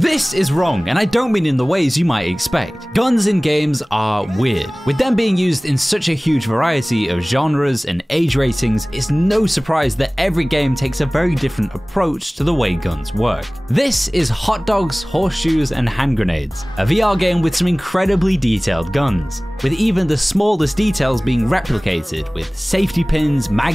This is wrong, and I don't mean in the ways you might expect. Guns in games are weird. With them being used in such a huge variety of genres and age ratings, it's no surprise that every game takes a very different approach to the way guns work. This is Hot Dogs, Horseshoes, and Hand Grenades, a VR game with some incredibly detailed guns, with even the smallest details being replicated with safety pins, mag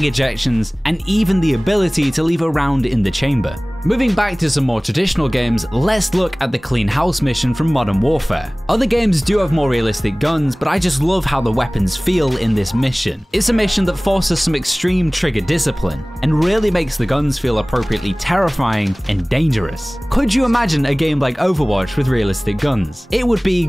ejections, and even the ability to leave a round in the chamber. Moving back to some more traditional games, let's look at the Clean House mission from Modern Warfare. Other games do have more realistic guns, but I just love how the weapons feel in this mission. It's a mission that forces some extreme trigger discipline, and really makes the guns feel appropriately terrifying and dangerous. Could you imagine a game like Overwatch with realistic guns? It would be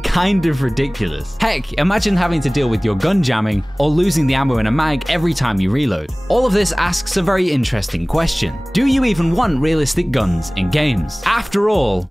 kind of ridiculous. Heck, imagine having to deal with your gun jamming or losing the ammo in a mag every time you reload. All of this asks a very interesting question. Do you even want realistic guns in games. After all,